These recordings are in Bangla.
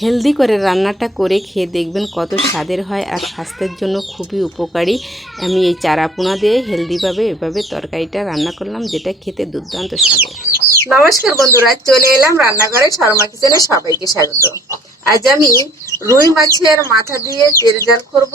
হেলদি করে রান্নাটা করে খেয়ে দেখবেন কত স্বাদের হয় আর স্বাস্থ্যের জন্য খুবই উপকারী। আমি এই চারাপোনা দিয়ে হেলদিভাবে এভাবে তরকারিটা রান্না করলাম, যেটা খেতে দুর্দান্ত স্বাদের। নমস্কার বন্ধুরা, চলে এলাম রান্নাঘরে শর্মা কিচেনে সবাইকে স্বাগত। আজ আমি রুই মাছের মাথা দিয়ে তেল জাল করব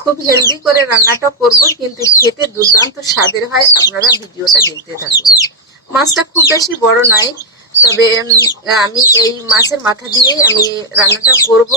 খুব হেলদি করে রান্নাটা করব, কিন্তু খেতে দুর্দান্ত স্বাদের হয়। আপনারা ভিডিওটা দেখতে থাকুন। মাছটা খুব বেশি বড় নয়, তবে আমি এই মাছের মাথা দিয়ে আমি রান্নাটা করব।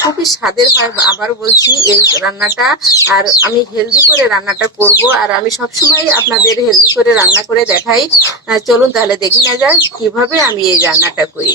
খুবই স্বাদের হয় আবার বলছি, এই রান্নাটা। আর আমি হেলদি করে রান্নাটা করব, আর আমি সবসময় আপনাদের হেলদি করে রান্না করে দেখাই। চলুন তাহলে দেখে না যাক কীভাবে আমি এই রান্নাটা করি।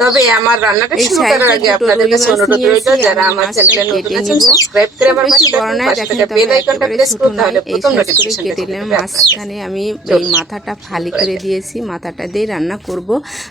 তবে আমার রান্নাটা শুরু করার আগে আপনাদের কাছে অনুরোধ রইল যারা আমার চ্যানেলে নতুন আছেন সাবস্ক্রাইব করে আমার পাশে থাকুন পাশে থাকা বেল আইকনটা প্রেস করুন তাহলে প্রথম নোটিফিকেশনটা কেটে কাছে। মাঝখানে আমি এই মাথাটা ফালি করে দিয়েছি মাথাটা দিয়ে রান্না করব।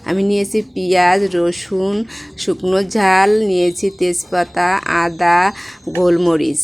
আমি নিয়েছি পেঁয়াজ রসুন শুকনো ঝাল নিয়েছি তেজপাতা আদা গোলমরিচ।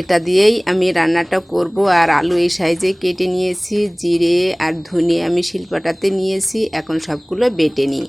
এটা দিয়েই আমি রান্নাটা করব। আর আলু এই সাইজে কেটে নিয়েছি জিরে আর ধনে আমি শিল্পাটাতে নিয়েছি এখন সবগুলো বেটে নিই।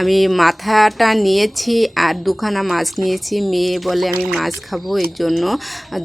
আমি মাথাটা নিয়েছি আর দুখানা মাছ নিয়েছি। মেয়ে বলে আমি মাছ খাব, এই জন্য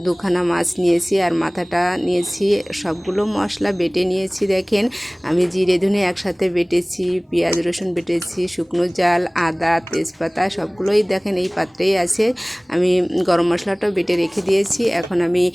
দুখানা মাছ নিয়েছি আর মাথাটা নিয়েছি। সবগুলো মশলা বেটে নিয়েছি, দেখেন। আমি জিরে ধুনে একসাথে বেটেছি, পেঁয়াজ রসুন বেটেছি, শুকনো জাল, আদা, তেজপাতা, সবগুলোই দেখেন এই পাত্রেই আছে। আমি গরম মশলাটাও বেটে রেখে দিয়েছি। এখন আমি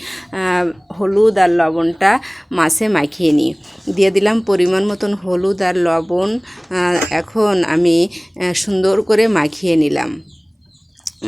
হলুদ আর লবণটা মাছে মাখিয়ে নিই। দিয়ে দিলাম পরিমাণ মতন হলুদ আর লবণ। এখন আমি সুন্দর করে মাখিয়ে নিলাম।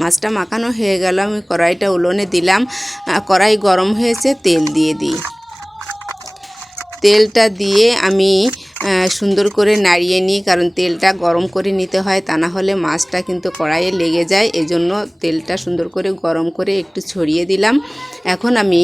মাছটা মাখানো হয়ে গেল, আমি কড়াইটা উলোনে দিলাম। কড়াই গরম হয়েছে, তেল দিয়ে দিই। তেলটা দিয়ে আমি সুন্দর করে নাড়িয়ে নিই, কারণ তেলটা গরম করে নিতে হয়, তা না হলে মাছটা কিন্তু কড়াইয়ে লেগে যায়। এজন্য তেলটা সুন্দর করে গরম করে একটু ছড়িয়ে দিলাম। এখন আমি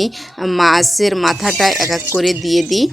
মাছের মাথাটা এক এক করে দিয়ে দিই।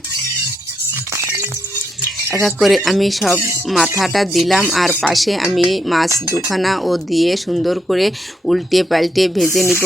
এক এক করে আমি সব মাথাটা দিলাম আর পাশে আমি মাছ দুখানা ও দিয়ে সুন্দর করে উল্টে পাল্টে ভেজে নিব।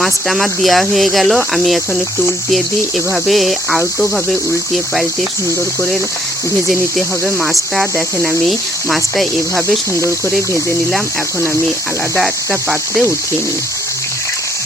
মাছটা আমার দেওয়া হয়ে গেল, আমি এখন একটু উল্টিয়ে দিই। এভাবে, আলতোভাবে উল্টিয়ে পাল্টে সুন্দর করে ভেজে নিতে হবে মাছটা। দেখেন আমি মাছটা এভাবে সুন্দর করে ভেজে নিলাম। এখন আমি আলাদা একটা পাত্রে উঠিয়ে নিই।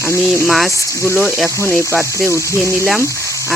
আমি মাছগুলো এখন এই পাত্রে উঠিয়ে নিলাম।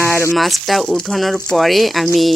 আর মাছটা উঠানোর পরে আমি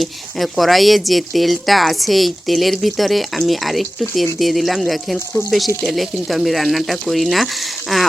কড়াইয়ে যে তেলটা আছে এই তেলের ভিতরে আমি আরেকটু তেল দিয়ে দিলাম। দেখেন খুব বেশি তেলে কিন্তু আমি রান্নাটা করি না।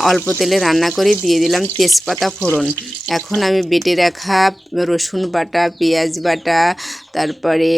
অল্প তেলে রান্না করে দিয়ে দিলাম তেজপাতা ফোড়ন। এখন আমি বেটে রাখা রসুন বাটা, পেঁয়াজ বাটা, তারপরে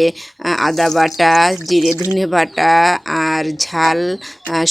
আদা বাটা, জিরে ধনে বাটা আর ঝাল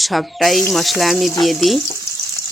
সবটাই মশলা আমি দিয়ে দিই।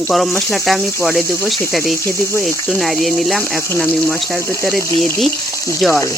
গরম মশলাটা আমি পরে দেবো, সেটা রেখে দেব, একটু নাড়িয়ে নিলাম। এখন আমি মশলার ভেতরে দিয়ে দিই জল।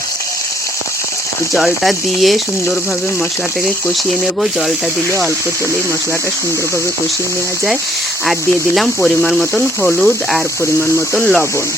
জলটা দিয়ে সুন্দরভাবে মশলাটাকে কষিয়ে নেব। জলটা দিলে অল্প তেলেই মশলাটা সুন্দরভাবে কষিয়ে নেওয়া যায়। আর দিয়ে দিলাম পরিমাণ মতন হলুদ আর পরিমাণ মতন লবণ।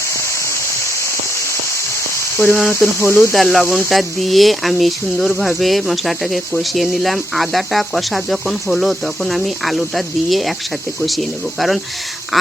পরিমাণ মতন হলুদ আর লবণটা দিয়ে আমি সুন্দরভাবে মশলাটাকে কষিয়ে নিলাম। আদাটা কষা যখন হলো তখন আমি আলুটা দিয়ে একসাথে কষিয়ে নেব। কারণ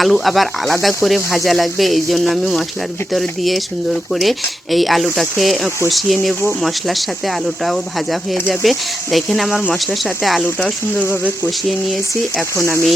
আলু আবার আলাদা করে ভাজা লাগবে, এই জন্য আমি মশলার ভিতরে দিয়ে সুন্দর করে এই আলুটাকে কষিয়ে নেব। মশলার সাথে আলুটাও ভাজা হয়ে যাবে। দেখেন আমার মশলার সাথে আলুটাও সুন্দরভাবে কষিয়ে নিয়েছি। এখন আমি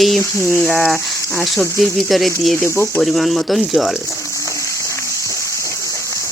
এই সবজির ভিতরে দিয়ে দেব পরিমাণ মতন জল।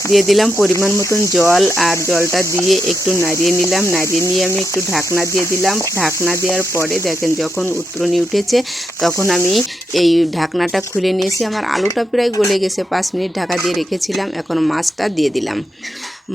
দিয়ে দিলাম পরিমাণ মতন জল আর জলটা দিয়ে একটু নাড়িয়ে নিলাম। নাড়িয়ে নিয়ে আমি একটু ঢাকনা দিয়ে দিলাম। ঢাকনা দেওয়ার পরে দেখেন যখন উত্তরণী উঠেছে, তখন আমি এই ঢাকনাটা খুলে নিয়েছি। আমার আলুটা প্রায় গলে গেছে, পাঁচ মিনিট ঢাকা দিয়ে রেখেছিলাম। এখন মাছটা দিয়ে দিলাম।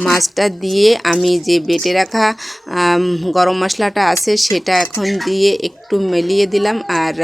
মাছটা দিয়ে আমি যে বেটে রাখা গরম মশলাটা আছে, সেটা এখন দিয়ে একটু মেলিয়ে দিলাম। আর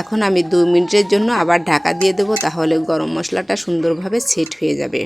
এখন আমি দু মিনিটের জন্য আবার ঢাকা দিয়ে দেবো, তাহলে গরম মশলাটা সুন্দরভাবে সেট হয়ে যাবে।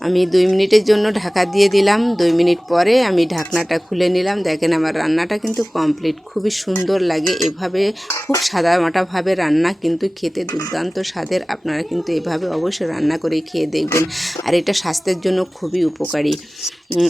আমি দুই মিনিটের জন্য ঢাকা দিয়ে দিলাম। দুই মিনিট পরে আমি ঢাকনাটা খুলে নিলাম। দেখেন আমার রান্নাটা কিন্তু কমপ্লিট খুবই সুন্দর লাগে। এভাবে খুব সাদামাটাভাবে রান্না কিন্তু খেতে দুর্দান্ত স্বাদের। আপনারা কিন্তু এভাবে অবশ্যই রান্না করে খেয়ে দেখবেন। আর এটা স্বাস্থ্যের জন্য খুবই উপকারী।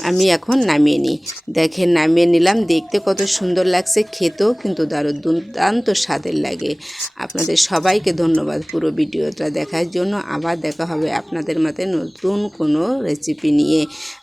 আমি এখন নামিয়ে নিই। দেখেন নামিয়ে নিলাম। দেখতে কত সুন্দর লাগছে। খেতেও কিন্তু দারুণ, দুর্দান্ত স্বাদের লাগে। আপনাদের সবাইকে ধন্যবাদ পুরো ভিডিওটা দেখার জন্য। আবার দেখা হবে আপনাদের মতে নতুন কোনো কোনো রেসিপি নিয়ে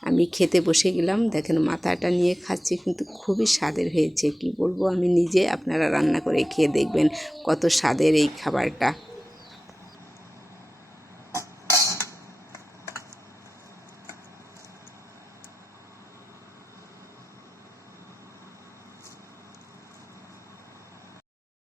আমি খেতে বসে গেলাম। দেখেন মাথাটা নিয়ে খাচ্ছি, কিন্তু খুবই স্বাদের হয়েছে। কি বলব? আমি নিজে আপনারা রান্না করে খেয়ে দেখবেন কত স্বাদের এই খাবারটা।